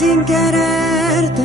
Sin querer te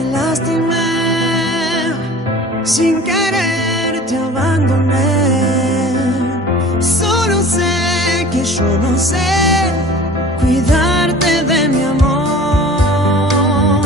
sin querer te abandoné. Solo sé que yo no sé cuidarte de mi amor.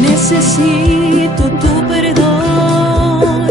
Necesito tu perdón,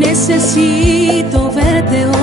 necesito verte hoy.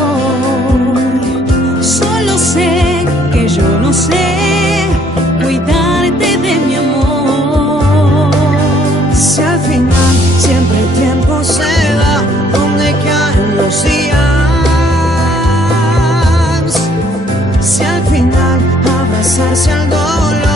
Y al final, abrazarse al dolor.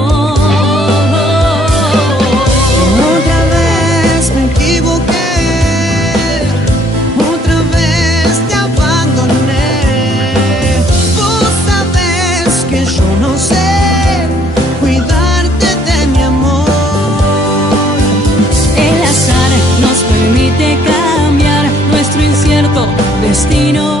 destino.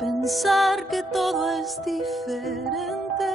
pensar que todo es diferente.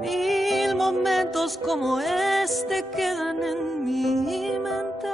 Mil momentos como este quedan en mi mente.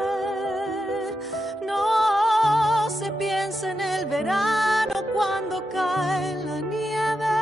No se piensa en el verano cuando cae la nieve.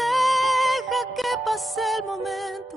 Deja que pase el momento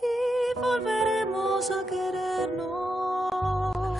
y volveremos a querernos.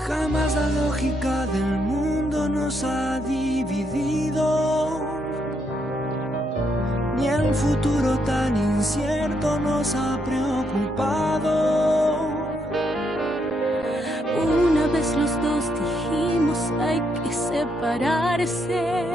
Jamás la lógica del mundo nos ha dividido, ni el futuro tan incierto nos ha preocupado. Una vez los dos dijimos hay que separarse,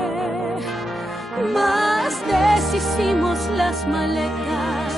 más deshicimos las maletas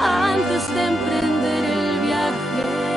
antes de emprender el viaje.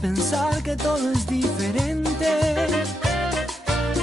Pensar que todo es diferente.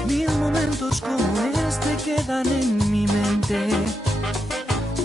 Mil momentos como este quedan en mi mente.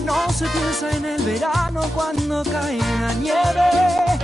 No se piensa en el verano cuando cae la nieve.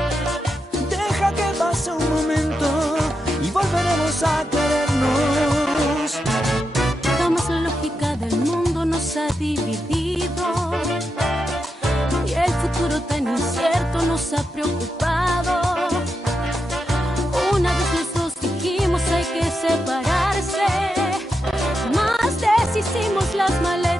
Preocupado.